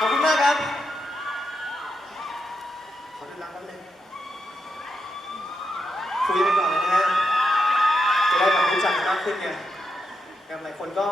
ขอบคุณมากครับ ขอดูรักแป๊บนึงคุยกันก่อนเลยนะฮะ จะได้แบบรู้จักกันมากขึ้นไงนะครับหลายคนก็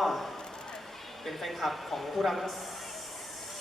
เป็นแฟนคลับของผู้รับทั้ง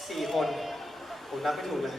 สี่คนผมรับไม่ถูกเลย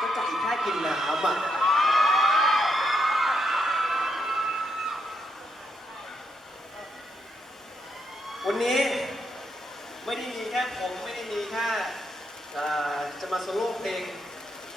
ก็ใจแค่กินน้ำอะ วันนี้ไม่ได้มีแค่ผมไม่ได้มีแค่จะมาโซโล่เพลง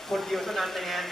คนเดียวเท่านั้นนะฮะ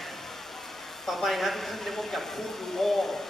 ต่อไปนะทุกท่านได้พบกับคู่ดูโอ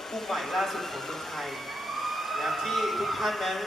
คู่ใหม่ล่าสุดของเมืองไทยนะครับที่ทุกท่านนั้น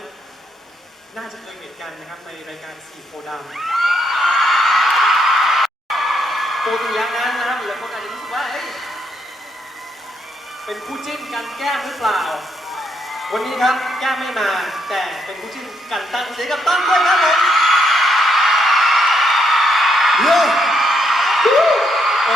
น่าจะเคยเห็นกันนะครับในรายการสี่โพธิ์ดำปกติแล้วนั้นนะครับหลายคนอาจจะรู้สึกว่าเอ้ยเป็นคู่จิ้นกันแกล้งหรือเปล่า วันนี้ครับย่าไม่มาแต่เป็นผู้ชื่อกันตั้งเสียงกับตั้งด้วยครับผมเย้เอ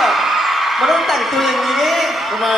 อมันต้องแต่งตัวอย่างนี้ ทำไม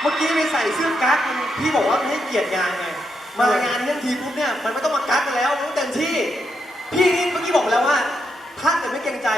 เมื่อกี้มีใส่เสื้อกั๊กมันพี่บอกว่าให้เกียรติงานไงมางานเรื่องทีปุ๊บเนี่ยมันไม่ต้องมากั๊กกันแล้วมันต้องเต็มที่ พี่นี่เมื่อกี้บอกแล้วว่า ถ้าเกิดไม่เกรงใจ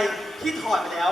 พี่ถอดไปแล้ว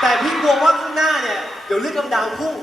แต่พี่กลัวว่าข้างหน้าเนี่ยเดี๋ยวเลือดกำดาวพุ่ง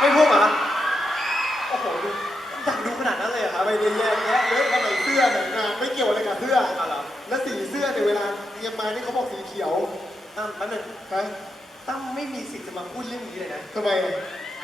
ไม่พุ่งเหรอโอ้โหดูอยากดูขนาดนั้นเลยเหรอครับทำไมเรียนแยกแยะเลยทำไมเสื้อเนี่ยงานไม่เกี่ยวอะไรกับเสื้อ เอาเหรอและสีเสื้อเนี่ยเวลาเตรียมมานี่เขาบอกสีเขียวตั้มแป๊บนึงฮะตั้มไม่มีสิทธิ์จะมาพูดเรื่องนี้เลยนะ ทำไมอะ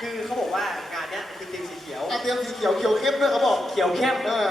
คือเขาบอกว่างานเนี้ยจริงๆสีเขียวอะเตรียมสีเขียวเขียวเข้มด้วยเขาบอกเขียวเข้ม เออ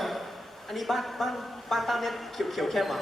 อันนี้บ้านบ้านบ้านตั้มเนี่ยเขียวเขียวเข้มเหรอ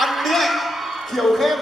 อันเนี้ยเขียวเข้ม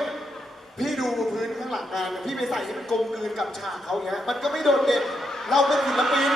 พี่ดูพื้นข้างหลังงานเนี่ยพี่ไปใส่ให้มันกลมกลืนกับฉากเขาอย่างเงี้ยมันก็ไม่โดดเด่นเราเป็นศิลปิน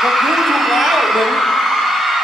ผมพูดถูกแล้วเหมือน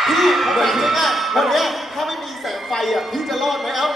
พี่ผมถามจริงอะวันเนี้ยถ้าไม่มีแสงไฟอะพี่จะรอดไหมเอ้า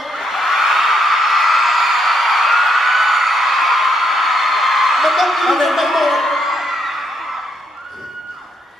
มันต้องมีเป็นไปหมด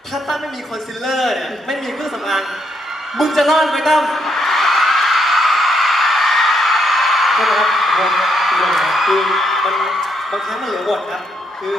ถ้าตั้มไม่มีคอนซีลเลอร์เนี่ยไม่มีเครื่องสำอาง มึงจะรอดไหมตั้มใช่ไหมครับผมคือมันบางครั้งมันเหลือบทครับ คือ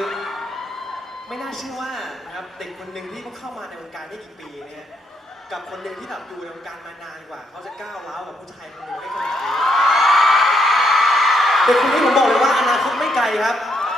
ไม่น่าเชื่อว่านะครับเด็กคนหนึ่งที่เขาเข้ามาในวงการได้กี่ปีเนี่ยกับคนหนึ่งที่แบบอยู่ในวงการมานานกว่า เขาจะก้าวร้าวกับผู้ชายคนหนึ่งได้ขนาดนี้เด็กคนนี้ผมบอกเลยว่าอนาคตไม่ไกลครับ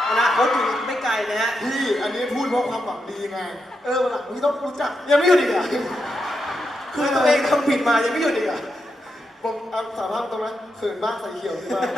อนาคตอยู่อีกไม่ไกลนะฮะพี่อันนี้พูดเพราะความหวังดีไง เออวันหลังพี่ต้องรู้จักยังไม่หยุดอีกเหรอ คือตัวเองทำผิดมายังไม่หยุดอีกเหรอผมเอาสารภาพตรงนั้นเขินบ้างใส่เขียวที่บ้าน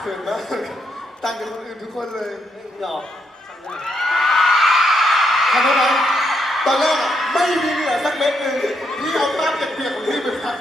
เขินบ้างต่างจากคนอื่นทุกคนเลยหรอจำได้ทำไมนะตอนแรกอะไม่มีเหงื่อสักเม็ดหนึ่งพี่เอาน้ำเปียกๆของพี่ไปพัด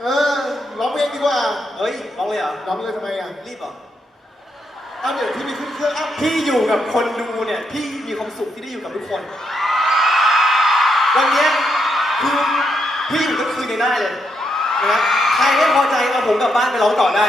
เออร้องเพลงดีกว่าเฮ้ยร้องเลยเหรอร้องเลยทำไมอะรีบเหรออ้าวเดี๋ยวพี่มีขึ้นเครื่องอ้าวพี่อยู่กับคนดูเนี่ยพี่มีความสุขที่ได้อยู่กับทุกคน วันเนี้ย คือพี่อยู่ทั้งคืนยังได้เลยนะครับใครไม่พอใจเอาผมกลับบ้านไปร้องต่อได้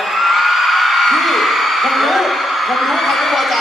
พี่ผมรู้ผมรู้ใครไม่พอใจ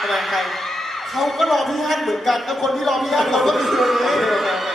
ทำไมใครเขาก็รอพี่ฮั่นเหมือนกันแล้วคนที่รอพี่ฮั่นเขาก็มีคนโอนี้เคโอเคโอเค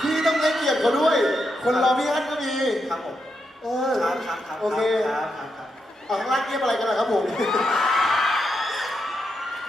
พี่ต้องให้เกียรติเขาด้วย คนรอพี่ฮั่นก็มีครับผมเออครับครับครับโอเคครับครับครับเอาข้างล่างเงียบอะไรกันล่ะครับผม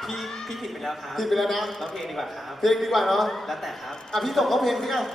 พี่พี่ผิดไปแล้วครับผิดไปแล้วนะร้องเพลงดีกว่าครับ เพลงดีกว่าเนาะแล้วแต่ครับอะพี่ส่งเขาเพลงสิครับ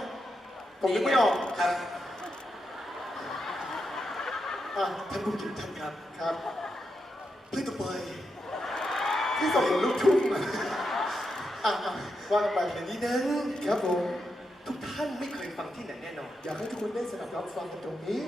ผมนึกไม่ออกครับอะท่านผู้ชมท่านครับครับเพลงต่อไปพี่ส่งเหมือนลูกทุ่งอะอะอะว่ากันไปเพลงนี้นั้นครับผมทุกท่านไม่เคยฟังที่ไหนแน่นอนอยากให้ทุกคนได้สนับรับฟังกันตรงนี้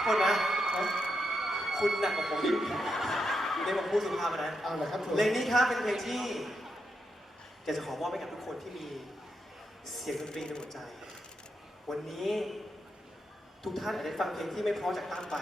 โทษนะคุณหนักกว่าผมอีกเรียกว่าพูดสุภาพนะเอาละครับผมเพลงนี้ครับเป็นเพลงที่ อยากจะขอมอบให้กับทุกคนที่มีเสียงดนตรีในหัวใจ วันนี้ทุกท่านอาจจะได้ฟังเพลงที่ไม่เพราะจากตั้มไป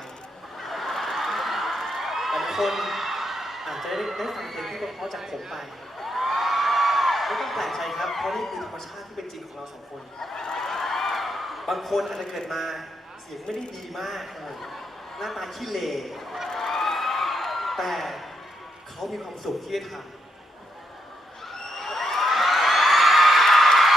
แต่บางคนอาจจะได้ได้ฟังเพลงที่เพราะจากผมไป ไม่ต้องแปลกใจครับ เพราะนี่คือธรรมชาติที่เป็นจริงของเราสองคน บางคนอาจจะเกิดมาเสียงไม่ได้ดีมาก หน้าตาขี้เหร่แต่เขามีความสุขที่ได้ทำ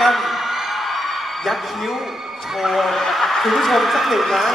ตั้มยักคิ้วโชว์คุณผู้ชมสักหนึ่งครั้ง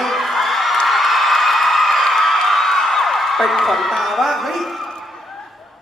เป็นขวัญตาว่าเฮ้ย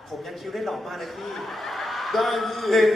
ผมยักคิ้วได้หล่อมากนะพี่ได้พี่หนึ่ง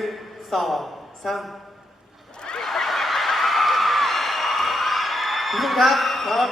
สองสามคุณผู้ชมครับครับ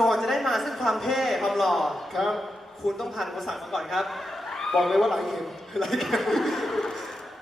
ก่อนจะได้มาซึ่งความเท่ความหล่อครับ คุณต้องผ่านอุปสรรคมาก่อนครับ บอกเลยว่าหลายเข็มอะไรกัน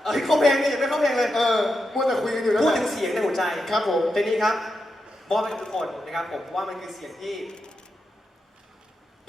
เอ้ยเข้าเพลงนี่ยังไม่เข้าเพลงเลย เออมัวแต่คุยกันอยู่นั่นพูดแหถึละงเสียงในหัวใจครับผมทีนี้ครับมอบให้กับทุกคนนะครับผมว่ามันคือเสียงที่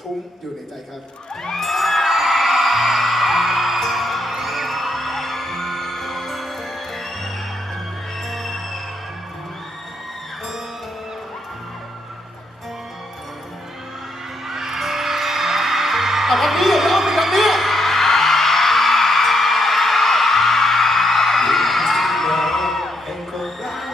ทุ้มอยู่ในใจครับ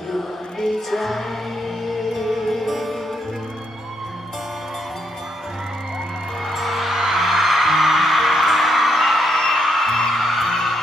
อยู่ในใจ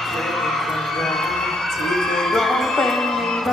เพลงของเราที่เคยร้องเป็นอย่างไร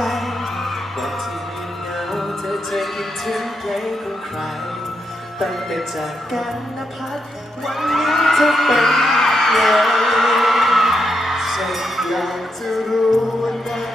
วันที่เงียบเหงาเธอจะคิดถึงเพลงของใคร ตั้งแต่จากกันนะพัดวันนี้เธอเป็นไงฉันอยากจะรู้ว่านา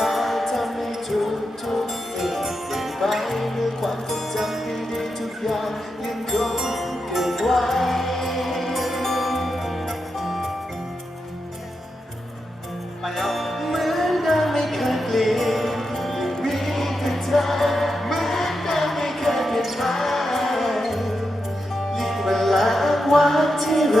ว่าที่ไร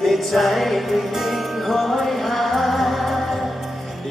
ในใจก็ยิ่งหอยหา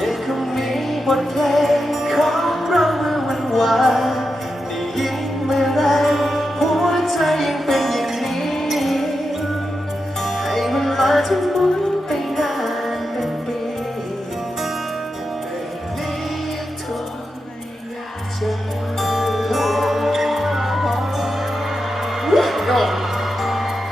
ยังคงมีบทเพลงของเราเมื่อวันวาน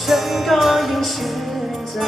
ฉันก็ยังชื่นใจ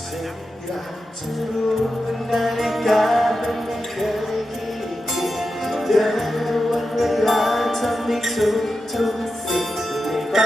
ฉันอยากจะรู้ว่านาฬิกามันไม่เคยขี้เกียจเดินวันเวลาทำให้ทุกทุกสิ่งเปลี่ยนไป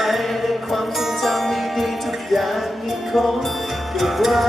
ในความทรงจำดีๆทุกอย่างยังคงเก็บไว้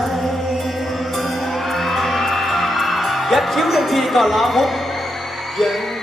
ยัดคิ้วอย่งทีก่อนร้องฮุกยัง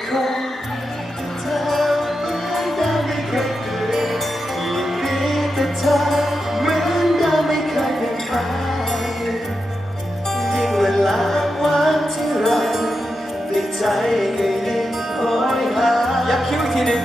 ใจก็ยิ่งคอยหายักคิ้วอีกทีหนึ่ง